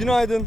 Günaydın.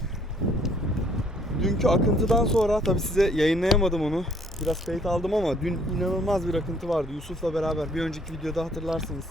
Dünkü akıntıdan sonra tabi size yayınlayamadım onu. Biraz kayıt aldım ama dün inanılmaz bir akıntı vardı. Yusuf'la beraber bir önceki videoda hatırlarsınız.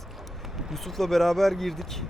Yusuf'la beraber girdik.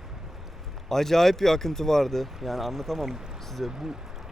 Acayip bir akıntı vardı. Yani anlatamam size. Bu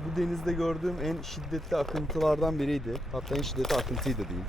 bu denizde gördüğüm en şiddetli akıntılardan biriydi. Hatta en şiddetli akıntıydı diyeyim.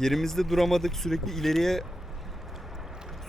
Yerimizde duramadık. Sürekli ileriye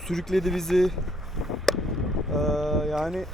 sürükledi bizi. Ee, yani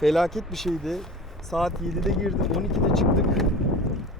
felaket bir şeydi. Saat 7'de girdim, 12'de çıktık.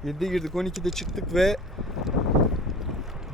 7'de girdik, 12'de çıktık ve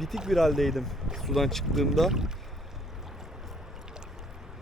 bitik bir haldeydim sudan çıktığımda.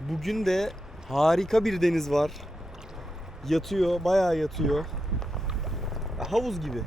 Bugün de harika bir deniz var. Yatıyor, bayağı yatıyor. Ya, Havuz gibi.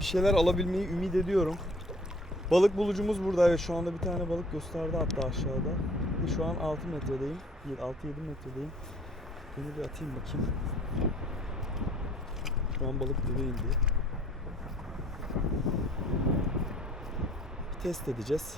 Bir şeyler alabilmeyi ümit ediyorum. Balık bulucumuz burada. Evet şu anda bir tane balık gösterdi hatta aşağıda. Şu an 6 metredeyim. 6-7 metredeyim. Beni bir atayım bakayım. Şu an balık dibe indi. Bir test edeceğiz.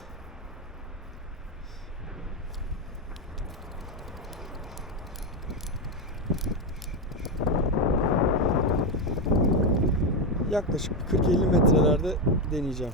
Yaklaşık 40-50 metrelerde deneyeceğim.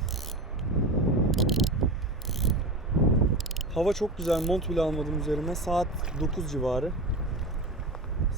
Hava çok güzel. Mont bile almadım üzerime. Saat 9 civarı.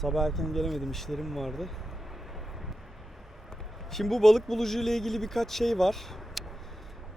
Sabah erken gelemedim. işlerim vardı. Şimdi bu balık bulucu ile ilgili birkaç şey var.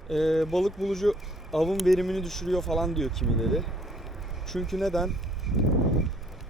Ee, balık bulucu avın verimini düşürüyor falan diyor kimileri. Çünkü neden?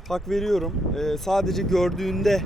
Hak veriyorum. Ee, sadece gördüğünde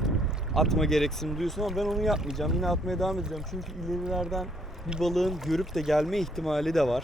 atma gereksinim duyuyorsun ama ben onu yapmayacağım. Yine atmaya devam edeceğim. Çünkü ilerilerden bir balığın görüp de gelme ihtimali de var.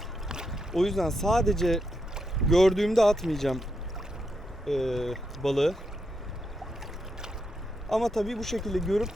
O yüzden sadece gördüğümde atmayacağım ee, balığı. Ama tabii bu şekilde görüp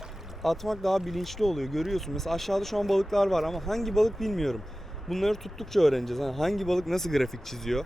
atmak daha bilinçli oluyor. Görüyorsun. Mesela aşağıda şu an balıklar var ama hangi balık bilmiyorum. Bunları tuttukça öğreneceğiz. Yani hangi balık nasıl grafik çiziyor?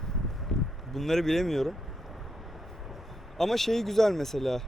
Bunları bilemiyorum. Ama şey güzel mesela.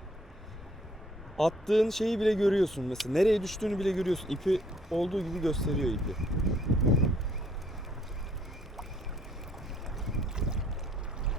Attığın şeyi bile görüyorsun mesela. Nereye düştüğünü bile görüyorsun. İpi olduğu gibi gösteriyor ipi.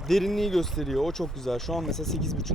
Derinliği gösteriyor. O çok güzel. Şu an mesela 8,5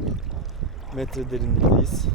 metre derinlikteyiz.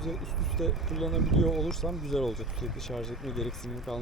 Üze- üst üste kullanabiliyor olursam güzel olacak. Sürekli şarj etme gereksinimi kal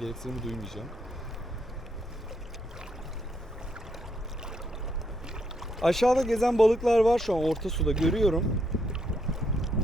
gereksinimi duymayacağım. Aşağıda gezen balıklar var şu an orta suda görüyorum.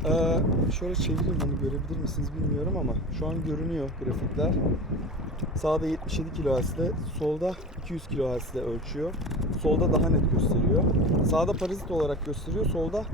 Ee, şöyle çevireyim hani görebilir misiniz bilmiyorum ama şu an görünüyor grafikler. Sağda 77 kHz ile solda 200 kHz ile ölçüyor. Solda daha net gösteriyor. Sağda parazit olarak gösteriyor. Solda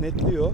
netliyor.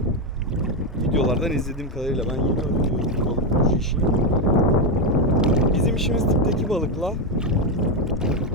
Videolardan izlediğim kadarıyla ben yeni öğreniyorum balık işini. Bizim işimiz dipteki balıkla.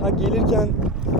Ha gelirken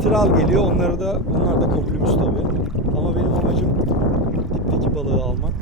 tral geliyor. Onları da onlar da kabulümüz tabii. Ama benim amacım dipteki balığı almak.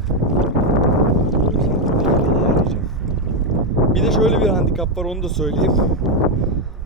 Bir de şöyle bir handikap var onu da söyleyeyim.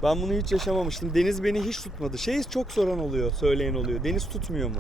Ben bunu hiç yaşamamıştım. Deniz beni hiç tutmadı. Şey çok soran oluyor, söyleyen oluyor. Deniz tutmuyor mu?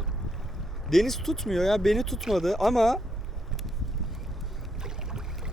Deniz tutmuyor ya beni tutmadı ama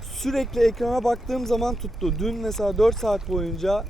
sürekli ekrana baktığım zaman tuttu. Dün mesela 4 saat boyunca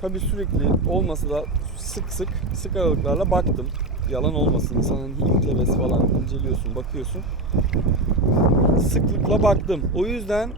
tabi sürekli olmasa da sık sık sık aralıklarla baktım. Yalan olmasın insanın heves falan inceliyorsun bakıyorsun. Sıklıkla baktım. O yüzden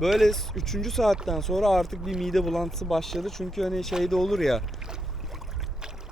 böyle 3. saatten sonra artık bir mide bulantısı başladı. Çünkü hani şeyde olur ya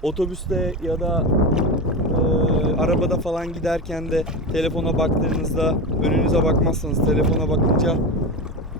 otobüste ya da arabada falan giderken de telefona baktığınızda önünüze bakmazsanız telefona bakınca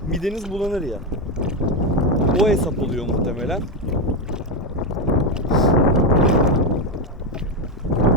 mideniz bulanır ya. O hesap oluyor muhtemelen.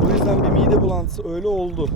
O yüzden bir mide bulantısı öyle oldu.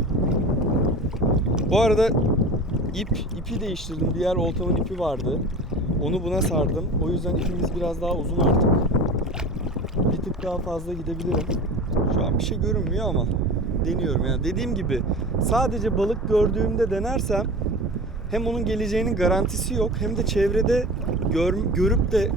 Bu arada ip ipi değiştirdim. Diğer oltamın ipi vardı. Onu buna sardım. O yüzden ipimiz biraz daha uzun artık. Bir tık daha fazla gidebilirim. Şu an bir şey görünmüyor ama deniyorum yani. Dediğim gibi sadece balık gördüğümde denersem hem onun geleceğinin garantisi yok hem de çevrede gör, görüp de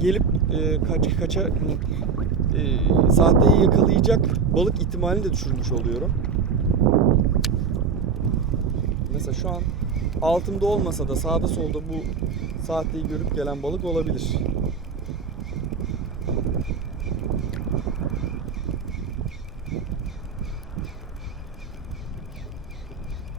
gelip e, kaç kaça e, sahteyi yakalayacak balık ihtimalini de düşürmüş oluyorum. Mesela şu an altımda olmasa da sağda solda bu sahteyi görüp gelen balık olabilir.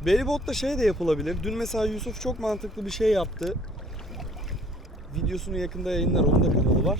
Feribot'ta şey de yapılabilir. Dün mesela Yusuf çok mantıklı bir şey yaptı. Videosunu yakında yayınlar. Onun da kanalı var.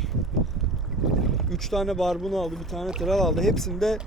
3 tane barbun aldı, bir tane tral aldı. Hepsinde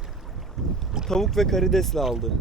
tavuk ve karidesle aldı.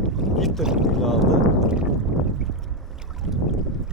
İlk takımıyla aldı.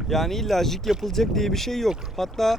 Yani illa jig yapılacak diye bir şey yok. Hatta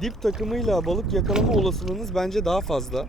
dip takımıyla balık yakalama olasılığınız bence daha fazla.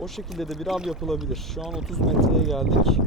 O şekilde de bir av yapılabilir. Şu an 30 metreye geldik.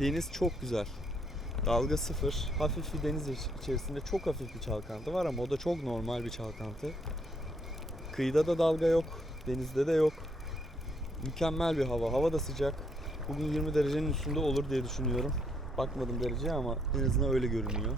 Deniz çok güzel. Dalga sıfır. Hafif bir deniz iç- içerisinde çok hafif bir çalkantı var ama o da çok normal bir çalkantı. Kıyıda da dalga yok. Denizde de yok. Mükemmel bir hava. Hava da sıcak. Bugün 20 derecenin üstünde olur diye düşünüyorum. Bakmadım dereceye ama en azından öyle görünüyor.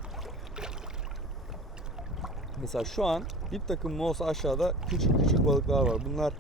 Mesela şu an dip takım olsa aşağıda küçük küçük balıklar var. Bunlar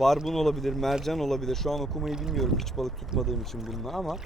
barbun olabilir, mercan olabilir. Şu an okumayı bilmiyorum hiç balık tutmadığım için bununla ama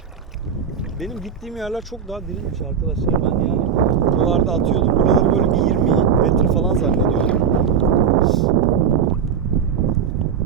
benim gittiğim yerler çok daha derinmiş arkadaşlar. Ben yani buralarda atıyordum. Buraları böyle bir 20 metre falan zannediyordum.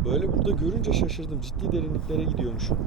Böyle burada görünce şaşırdım. Ciddi derinliklere gidiyormuşum.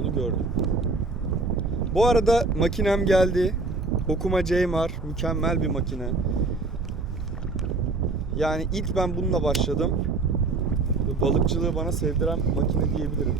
Onu gördüm. Bu arada makinem geldi. Okuma Ceymar. Mükemmel bir makine. Yani ilk ben bununla başladım. Balıkçılığı bana sevdiren makine diyebilirim.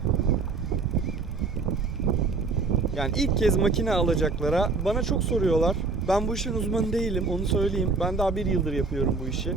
Yani ilk kez makine alacaklara bana çok soruyorlar. Ben bu işin uzmanı değilim onu söyleyeyim. Ben daha bir yıldır yapıyorum bu işi.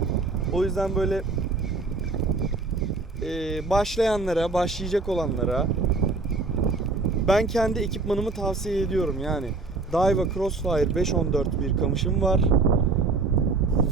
O yüzden böyle e, başlayanlara, başlayacak olanlara ben kendi ekipmanımı tavsiye ediyorum. Yani Daiwa Crossfire 514 bir kamışım var.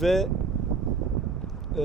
Ve e,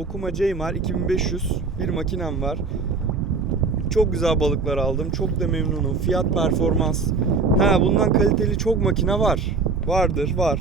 Okuma Ceymar 2500 bir makinem var. Çok güzel balıklar aldım. Çok da memnunum. Fiyat performans. Ha bundan kaliteli çok makine var. Vardır, var.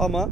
Ama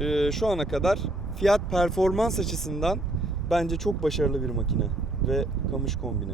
e, şu ana kadar fiyat performans açısından bence çok başarılı bir makine ve kamış kombini.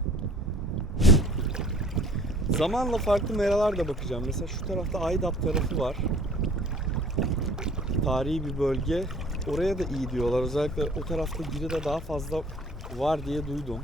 Zamanla farklı meralar da bakacağım. Mesela şu tarafta Aydap tarafı var. Tarihi bir bölge. Oraya da iyi diyorlar. Özellikle o tarafta giri de daha fazla var diye duydum.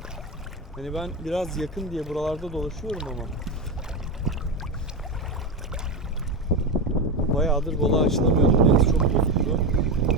Hani ben biraz yakın diye buralarda dolaşıyorum ama. Bayağıdır balığa açılamıyordum. Deniz çok bozuktu.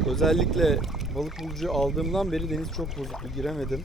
Özellikle balık bulucu aldığımdan beri deniz çok bozuktu. Giremedim.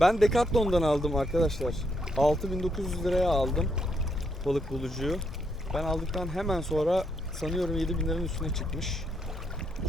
Ben Decathlon'dan aldım arkadaşlar. 6900 liraya aldım balık bulucuyu. Ben aldıktan hemen sonra sanıyorum 7000 liranın üstüne çıkmış.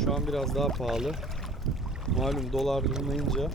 Şu an biraz daha pahalı. Malum dolar durmayınca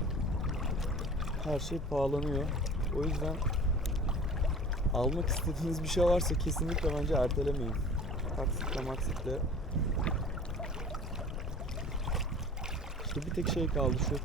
her şey pahalanıyor. O yüzden almak istediğiniz bir şey varsa kesinlikle bence ertelemeyin. Taksitle maksitle. İşte bir tek şey kaldı şu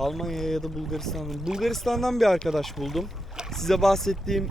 Almanya ya da Bulgaristan'dan. Bulgaristan'dan bir arkadaş buldum. Size bahsettiğim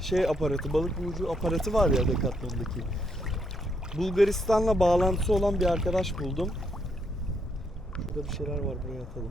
şey aparatı, balık bulucu aparatı var ya Decathlon'daki. Bulgaristan'la bağlantısı olan bir arkadaş buldum. Şurada bir şeyler var buraya atalım.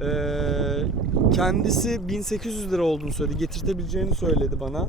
Ee, kendisi 1800 lira olduğunu söyledi. Getirtebileceğini söyledi bana.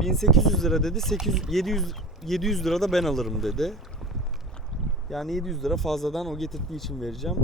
1800 lira dedi. 800 700 700 lira da ben alırım dedi. Yani 700 lira fazladan o getirdiği için vereceğim.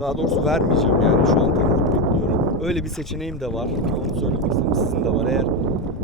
Daha doğrusu vermeyeceğim yani şu an tanıdık bekliyorum. Öyle bir seçeneğim de var. Onu söylemek istedim. Sizin de var. Eğer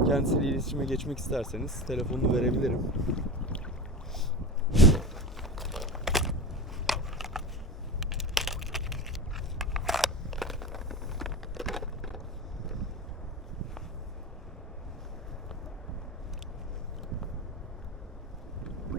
kendisiyle iletişime geçmek isterseniz telefonunu verebilirim.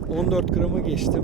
...14 grama geçtim.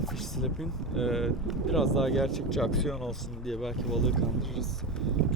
One Fish Slap'in e, biraz daha gerçekçi aksiyon olsun diye belki balığı kandırırız.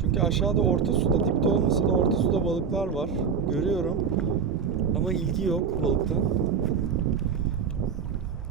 Çünkü aşağıda orta suda, dipte olmasa da orta suda balıklar var. Görüyorum. Ama ilgi yok balıktan.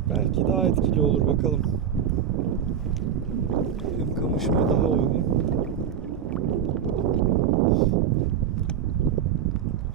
Belki daha etkili olur bakalım. Hem kamışıma daha uygun.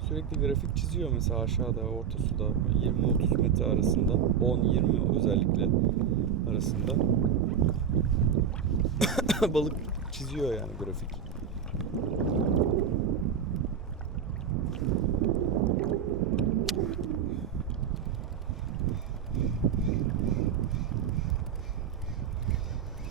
Sürekli grafik çiziyor mesela aşağıda orta suda 20-30 metre arasında 10-20 özellikle arasında balık çiziyor yani grafik.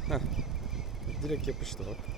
Heh. Direkt yapıştı bak.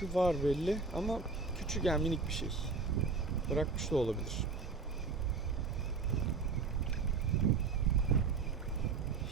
Çünkü var belli ama küçük yani minik bir şey. Bırakmış da olabilir.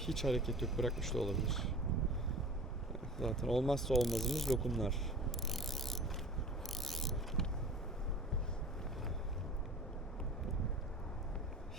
Hiç hareket yok bırakmış da olabilir. Zaten olmazsa olmazımız lokumlar.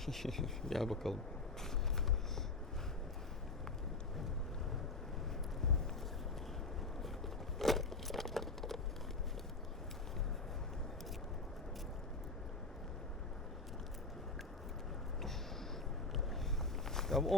Gel bakalım.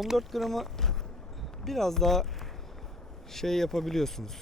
14 grama biraz daha şey yapabiliyorsunuz.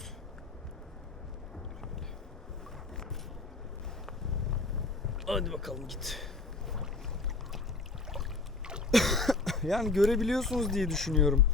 Hadi bakalım git. yani görebiliyorsunuz diye düşünüyorum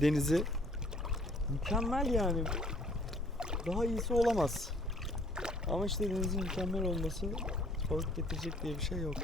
denizi. Mükemmel yani. Daha iyisi olamaz. Ama işte denizin mükemmel olması balık getirecek diye bir şey yok.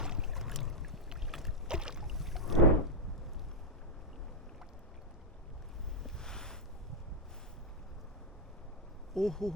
Oh, oh,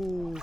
oh.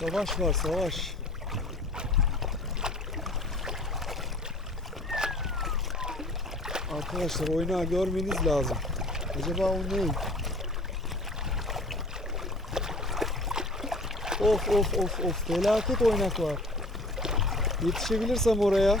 Savaş var savaş. Arkadaşlar oynağı görmeniz lazım. Acaba o ne? Of of of of felaket oynak var. Yetişebilirsem oraya.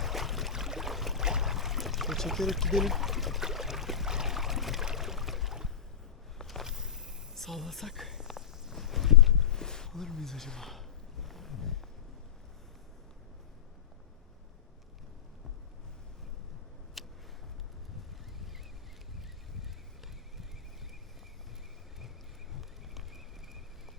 Çekerek gidelim.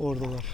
Oradalar.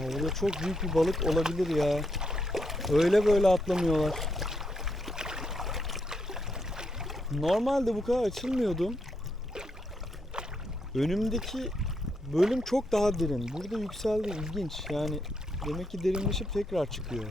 Ya burada çok büyük bir balık olabilir ya. Öyle böyle atlamıyorlar. Normalde bu kadar açılmıyordum. Önümdeki bölüm çok daha derin. Burada yükseldi ilginç. Yani demek ki derinleşip tekrar çıkıyor.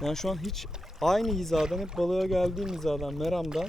Yani şu an hiç aynı hizadan hep balığa geldiğim hizadan Meram'dan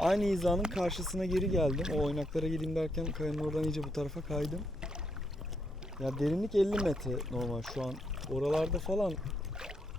aynı hizanın karşısına geri geldim. O oynaklara gideyim derken kayanın oradan iyice bu tarafa kaydım. Ya derinlik 50 metre normal şu an. Oralarda falan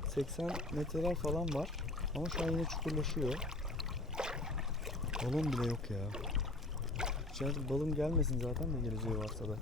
80 metreler falan var. Ama şu an yine çukurlaşıyor. Balon bile yok ya. İçeride balım gelmesin zaten de geleceği varsa da.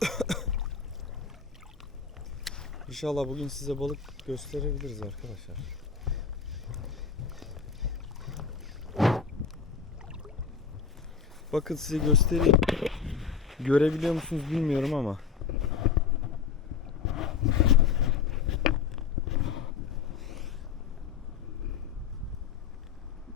İnşallah bugün size balık gösterebiliriz arkadaşlar. Bakın size göstereyim. Görebiliyor musunuz bilmiyorum ama.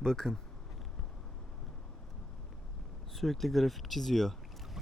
Bakın. Sürekli grafik çiziyor.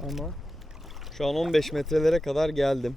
Ama şu an 15 metrelere kadar geldim.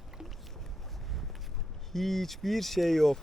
Hiçbir şey yok.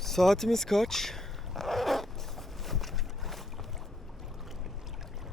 Saatimiz kaç?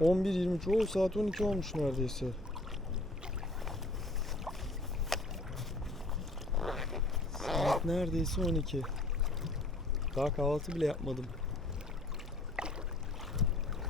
11.23. Oo saat 12 olmuş neredeyse. Saat neredeyse 12. Daha kahvaltı bile yapmadım.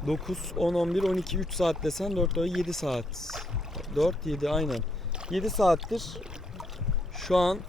9, 10, 11, 12, 3 saat desen 4 daha 7 saat. 4, 7 aynen. 7 saattir şu an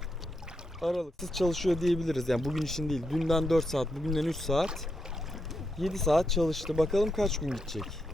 aralıksız çalışıyor diyebiliriz. Yani bugün için değil. Dünden 4 saat, bugünden 3 saat. 7 saat çalıştı. Bakalım kaç gün gidecek.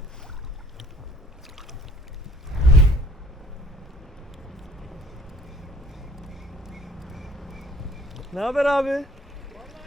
Ne haber abi? Vallahi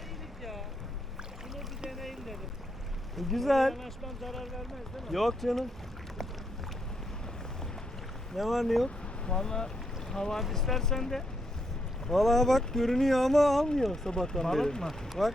iyilik ya. Şunu bir deneyin dedim. Güzel. Yanaşmam zarar vermez değil mi? Yok canım. Ne var ne yok? Vallahi havadisler sende. Vallahi bak görünüyor ama almıyor sabahtan beri. Balık mı? Bak.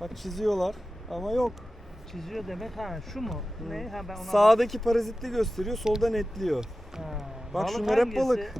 Bak çiziyorlar ama yok. Çiziyor demek ha şu mu? Hı. Ne? Ha ben ona Sağdaki parazitli gösteriyor, solda netliyor. Ha, Bak balık şunlar hep balık.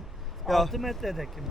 Ya. 6 metredeki mi?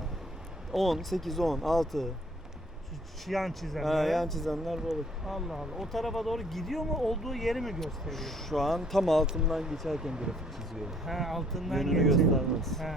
10, 8, 10, 6. Şu, şu yan çizenler. Ha, yan çizenler balık. Allah Allah. O tarafa doğru gidiyor mu? Olduğu yeri mi gösteriyor? Şu an tam altından geçerken grafik çiziyor. Ha altından Yönünü geçecek. göstermez. Ha.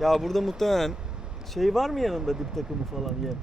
Ya burada muhtemelen şey var mı yanında dip takımı falan yem?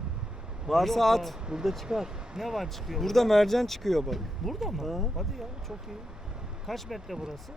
Varsa Yok at. abi. Burada çıkar. Ne var çıkıyor? Burada mercan çıkıyor bak. Burada mı? Ha. Hadi ya çok iyi. Kaç metre burası?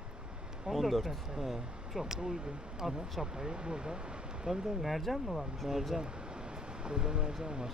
14, 14. metre. Ha. Çok da uygun. At Hı. çapayı burada. Tabii tabii. Mercan mı varmış? Mercan. Burada mercan var.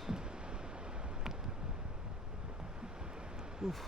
Uf,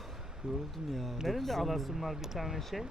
yoruldum ya. Benim de alasım var bir tane şey.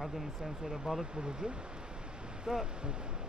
Adını sen söyle balık bulucu. Da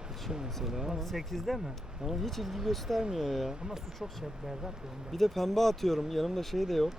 Kaçıyor mesela ama. bak 8'de mi? Ama hiç ilgi göstermiyor ya. Ama su çok şey berrak ya. Bir de pembe atıyorum. Yanımda şey de yok.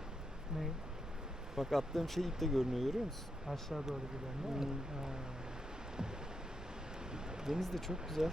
Ne? Bak attığım şey ipte görünüyor görüyor musun? Aşağı doğru giden değil mi? Hmm. Ha. Deniz de çok güzel.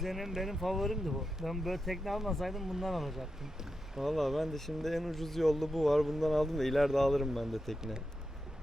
Düzenim benim favorimdi bu. Ben böyle tekne almasaydım bundan alacaktım. Valla ben de şimdi en ucuz yollu bu var. Bundan aldım da ileride alırım ben de tekne.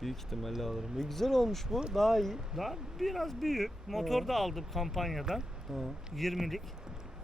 Büyük ihtimalle alırım. E, güzel olmuş bu. Daha iyi. Daha biraz büyük. Motor da aldım kampanyadan. Ha, 20'lik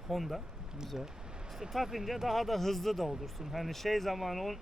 Honda. güzel. İşte takınca daha da hızlı da olursun. Hani şey zamanı o e,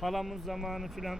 palamut zamanı filan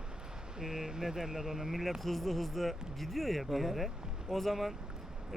e, ne derler ona millet hızlı hızlı gidiyor ya bir Hı hı. yere. O zaman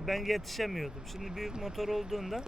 ben yetişemiyordum. Şimdi büyük motor olduğunda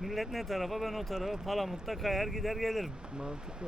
millet ne tarafa ben o tarafa palamutta kayar gider gelirim. Mantıklı.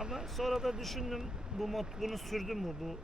Ama sonra da düşündüm bu mot bunu sürdüm mü bu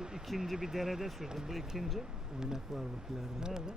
bu ikinci bir derede sürdüm. Bu ikinci. Oynak var bak ileride. Nerede?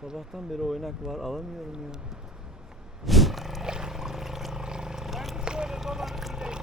Sabahtan beri oynak var. Alamıyorum ya. Ben bir şöyle dolanıp gideyim.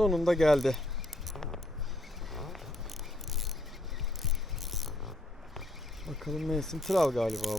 Sonunda geldi. Bakalım mevsim tral galiba bu.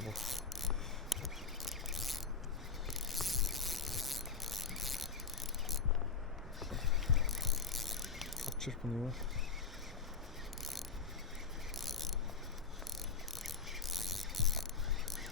Çok çırpınıyor.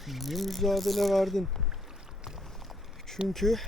Ne mücadele verdin? Çünkü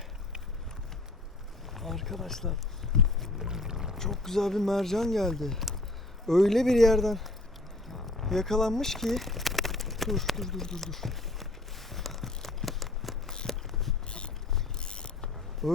arkadaşlar çok güzel bir mercan geldi. Öyle bir yerden yakalanmış ki dur dur dur dur dur.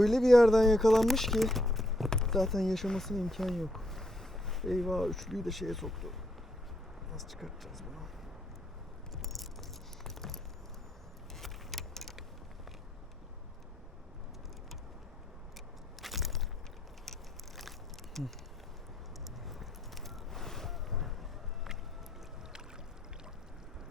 Öyle bir yerden yakalanmış ki zaten yaşamasına imkan yok. Eyvah üçlüyü de şeye soktu. Nasıl çıkartacağız bunu?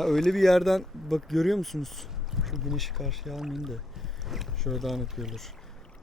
Ya öyle bir yerden bak görüyor musunuz? Şu güneşi karşıya almayayım da şöyle daha net görülür.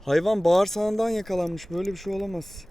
Hayvan bağırsağından yakalanmış. Böyle bir şey olamaz.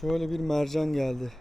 Şöyle bir mercan geldi.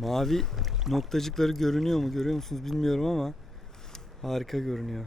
Mavi noktacıkları görünüyor mu görüyor musunuz bilmiyorum ama harika görünüyor.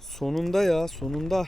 Sonunda ya sonunda.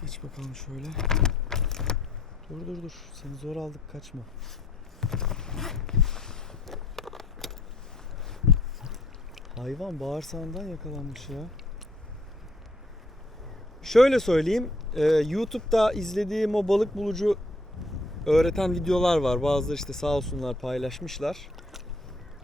Geç bakalım şöyle. Dur dur dur seni zor aldık kaçma. Hayvan bağırsağından yakalanmış ya. Şöyle söyleyeyim. e, YouTube'da izlediğim o balık bulucu öğreten videolar var. Bazıları işte sağ olsunlar paylaşmışlar.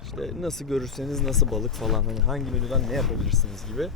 İşte nasıl görürseniz nasıl balık falan hani hangi menüden ne yapabilirsiniz gibi.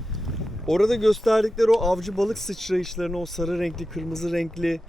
Orada gösterdikleri o avcı balık sıçrayışlarını, o sarı renkli, kırmızı renkli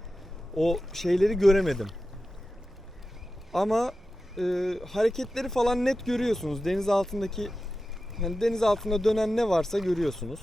o şeyleri göremedim. Ama e, hareketleri falan net görüyorsunuz. Deniz altındaki hani deniz altında dönen ne varsa görüyorsunuz.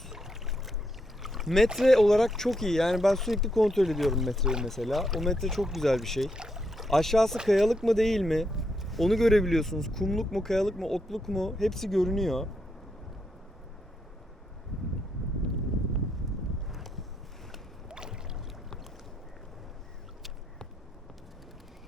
Metre olarak çok iyi. Yani ben sürekli kontrol ediyorum metreyi mesela. O metre çok güzel bir şey. Aşağısı kayalık mı değil mi? Onu görebiliyorsunuz. Kumluk mu, kayalık mı, otluk mu? Hepsi görünüyor.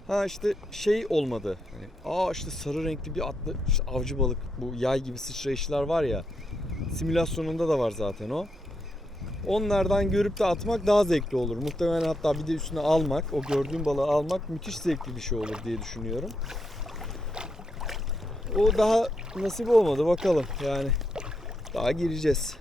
Ha işte şey olmadı. Hani, aa işte sarı renkli bir atlı işte avcı balık bu yay gibi sıçrayışlar var ya. Simülasyonunda da var zaten o. Onlardan görüp de atmak daha zevkli olur. Muhtemelen hatta bir de üstüne almak, o gördüğüm balığı almak müthiş zevkli bir şey olur diye düşünüyorum. O daha nasip olmadı bakalım yani. Daha gireceğiz.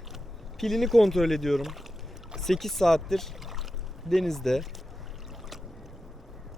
Pilini kontrol ediyorum. 8 saattir denizde.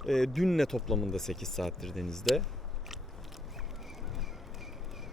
E, dünle toplamında 8 saattir denizde.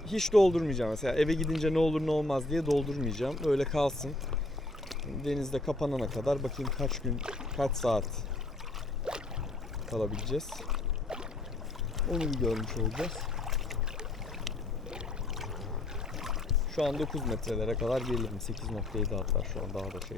Hiç doldurmayacağım mesela eve gidince ne olur ne olmaz diye doldurmayacağım. Öyle kalsın. Denizde kapanana kadar bakayım kaç gün, kaç saat kalabileceğiz. Onu bir görmüş olacağız. Şu an 9 metrelere kadar geriledim. 8.7 hatta şu an daha da şey.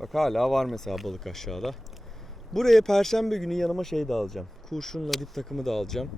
Bak hala var mesela balık aşağıda. Buraya perşembe günü yanıma şey de alacağım. Kurşunla dip takımı da alacağım.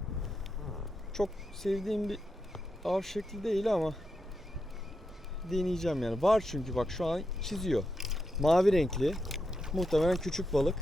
Çok sevdiğim bir av şekli değil ama deneyeceğim yani. Var çünkü bak şu an çiziyor. Mavi renkli. Muhtemelen küçük balık.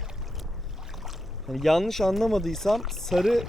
Hani yanlış anlamadıysam sarı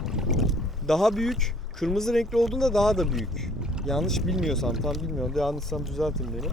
daha büyük, kırmızı renkli olduğunda daha da büyük. Yanlış bilmiyorsam tam bilmiyorum. Yanlışsam düzeltin beni.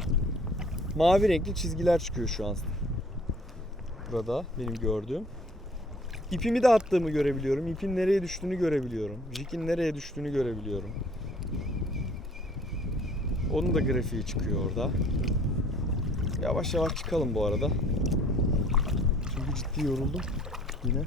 Mavi renkli çizgiler çıkıyor şu an. Burada benim gördüğüm. İpimi de attığımı görebiliyorum. İpin nereye düştüğünü görebiliyorum. Jikin nereye düştüğünü görebiliyorum. Onun da grafiği çıkıyor orada. Yavaş yavaş çıkalım bu arada. Çünkü ciddi yoruldum yine.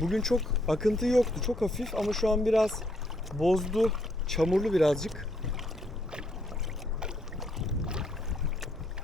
Bugün çok akıntı yoktu. Çok hafif ama şu an biraz bozdu. Çamurlu birazcık.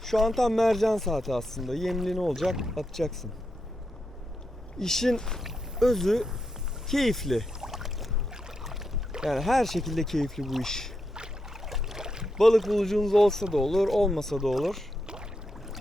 Şu an tam mercan saati aslında. Yemli ne olacak? Atacaksın. İşin özü keyifli. Yani her şekilde keyifli bu iş. Balık bulucunuz olsa da olur, olmasa da olur.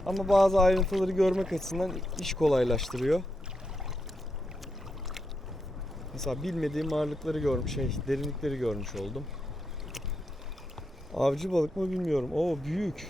Ama bazı ayrıntıları görmek açısından iş kolaylaştırıyor. Mesela bilmediğim varlıkları görmüş, şey, derinlikleri görmüş oldum. Avcı balık mı bilmiyorum. Oo büyük.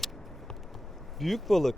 Büyük balık.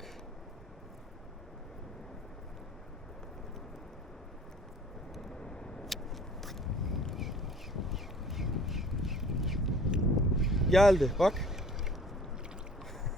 Geldi bak.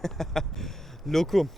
lokum.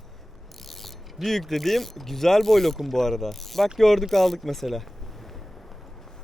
Büyük dediğim güzel boy lokum bu arada. Bak gördük aldık mesela.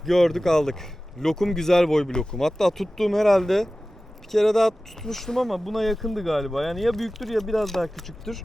Gördük aldık. Lokum güzel boy bir lokum. Hatta tuttuğum herhalde bir kere daha tutmuştum ama buna yakındı galiba. Yani ya büyüktür ya biraz daha küçüktür.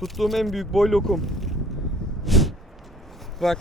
Tuttuğum en büyük boy lokum. Bak.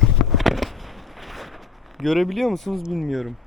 Görebiliyor musunuz bilmiyorum.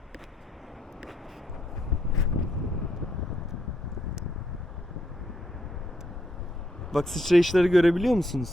Bak sıçrayışları görebiliyor musunuz?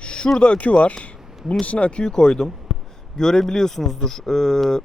Şurada akü var. Bunun içine aküyü koydum. Görebiliyorsunuzdur. Ee,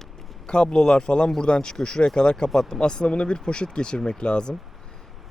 kablolar falan buradan çıkıyor. Şuraya kadar kapattım. Aslında buna bir poşet geçirmek lazım.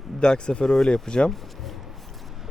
Bir dahaki sefer öyle yapacağım.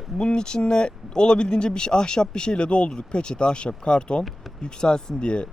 Bunun içine olabildiğince bir ahşap bir şeyle doldurduk. Peçete, ahşap, karton yükselsin diye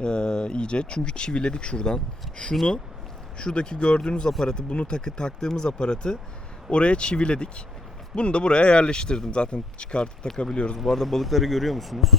e, iyice. Çünkü çiviledik şuradan. Şunu, şuradaki gördüğünüz aparatı, bunu takı taktığımız aparatı oraya çiviledik. Bunu da buraya yerleştirdim. Zaten çıkartıp takabiliyoruz. Bu arada balıkları görüyor musunuz?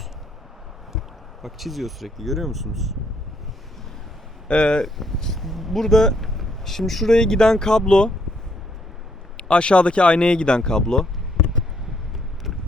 Bak çiziyor sürekli. Görüyor musunuz? Ee, burada şimdi şuraya giden kablo aşağıdaki aynaya giden kablo.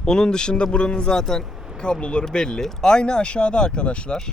Onun dışında buranın zaten kabloları belli. Ayna aşağıda arkadaşlar.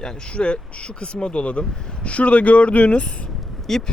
Yani şuraya şu kısma doladım. Şurada gördüğünüz ip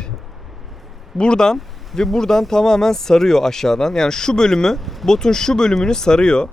buradan Ve buradan tamamen sarıyor aşağıdan. Yani şu bölümü, botun şu bölümünü sarıyor.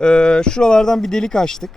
Ee, şuralardan bir delik açtık.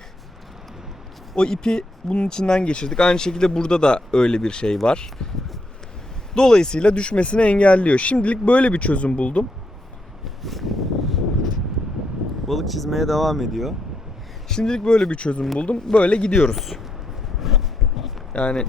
O ipi bunun içinden geçirdik. Aynı şekilde burada da öyle bir şey var. Dolayısıyla düşmesini engelliyor. Şimdilik böyle bir çözüm buldum. Balık çizmeye devam ediyor. Şimdilik böyle bir çözüm buldum. Böyle gidiyoruz. Yani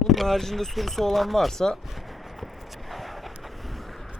bunun haricinde sorusu olan varsa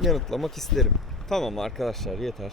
yanıtlamak isterim. Tamam arkadaşlar yeter.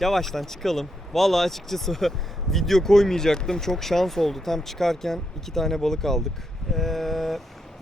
Yavaştan çıkalım. Vallahi açıkçası video koymayacaktım. Çok şans oldu. Tam çıkarken iki tane balık aldık. Ee,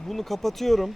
bunu kapatıyorum.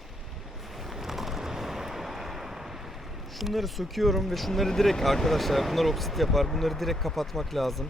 Şunları söküyorum ve şunları direkt arkadaşlar bunlar oksit yapar. Bunları direkt kapatmak lazım.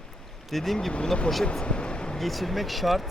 Dediğim gibi buna poşet geçirmek şart.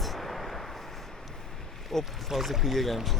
Hop fazla kıyıya gelmişiz.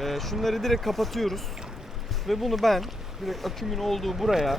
Ee, şunları direkt kapatıyoruz. Ve bunu ben direkt akümün olduğu buraya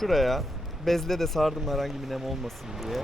şuraya bezle de sardım herhangi bir nem olmasın diye.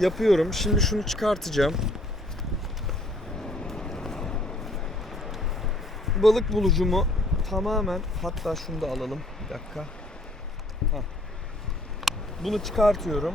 Yapıyorum. Şimdi şunu çıkartacağım. Balık bulucumu tamamen hatta şunu da alalım. Bir dakika. Hah. Bunu çıkartıyorum.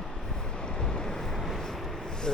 Ee,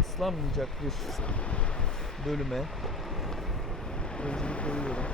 ıslanmayacak bir bölüme öncelik koyuyorum.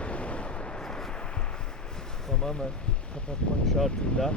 Tamamen kapatmak şartıyla.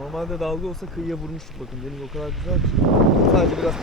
Normalde dalga olsa kıyıya vurmuştuk bakın deniz o kadar güzel ki. Sadece biraz.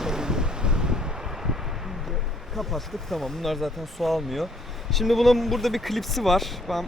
İyice kapattık tamam bunlar zaten su almıyor. Şimdi bunun burada bir klipsi var. Ben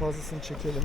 fazlasını çekelim.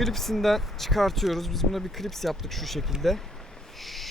Klipsinden çıkartıyoruz. Biz buna bir klips yaptık şu şekilde.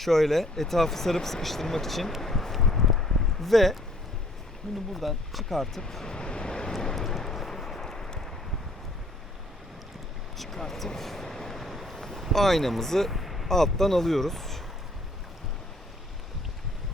Şöyle etrafı sarıp sıkıştırmak için. Ve bunu buradan çıkartıp çıkartıp aynamızı alttan alıyoruz.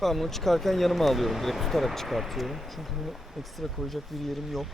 Ben bunu çıkarken yanıma alıyorum. Direkt tutarak çıkartıyorum. Çünkü bunu ekstra koyacak bir yerim yok.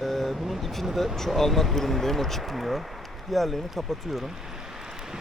Ee, bunun ipini de şu almak durumundayım. O çıkmıyor. Diğerlerini kapatıyorum.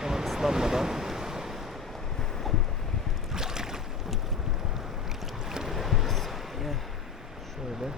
Hemen ıslanmadan. Şöyle.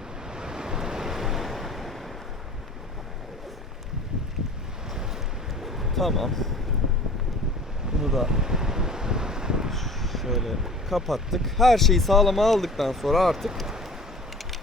Tamam. Bunu da şöyle kapattık. Her şeyi sağlama aldıktan sonra artık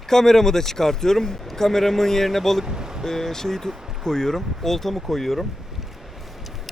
kameramı da çıkartıyorum. Kameramın yerine balık e, şeyi koyuyorum. Oltamı koyuyorum.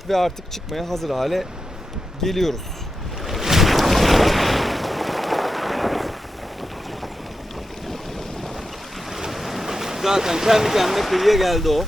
Ve artık çıkmaya hazır hale geliyoruz. Zaten kendi kendine kıyıya geldi o.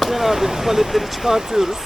Kenardaki paletleri çıkartıyoruz.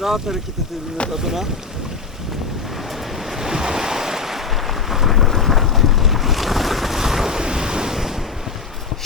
Rahat hareket edebilmek adına.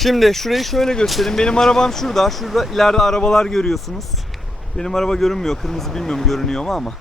Şimdi şurayı şöyle göstereyim. Benim arabam şurada. Şurada ileride arabalar görüyorsunuz. Benim araba görünmüyor. Kırmızı bilmiyorum görünüyor mu ama.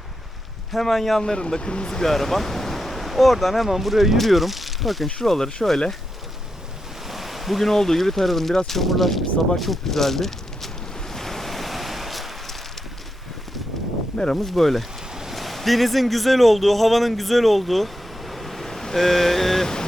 Hemen yanlarında kırmızı bir araba. Oradan hemen buraya yürüyorum. Bakın şuraları şöyle. Bugün olduğu gibi taradım. Biraz çamurlaşmış. Sabah çok güzeldi. Meramız böyle. Denizin güzel olduğu, havanın güzel olduğu, eee,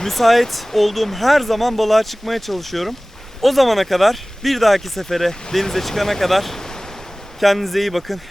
müsait olduğum her zaman balığa çıkmaya çalışıyorum. O zamana kadar, bir dahaki sefere denize çıkana kadar kendinize iyi bakın.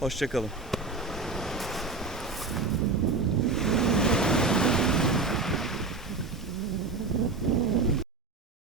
Hoşçakalın.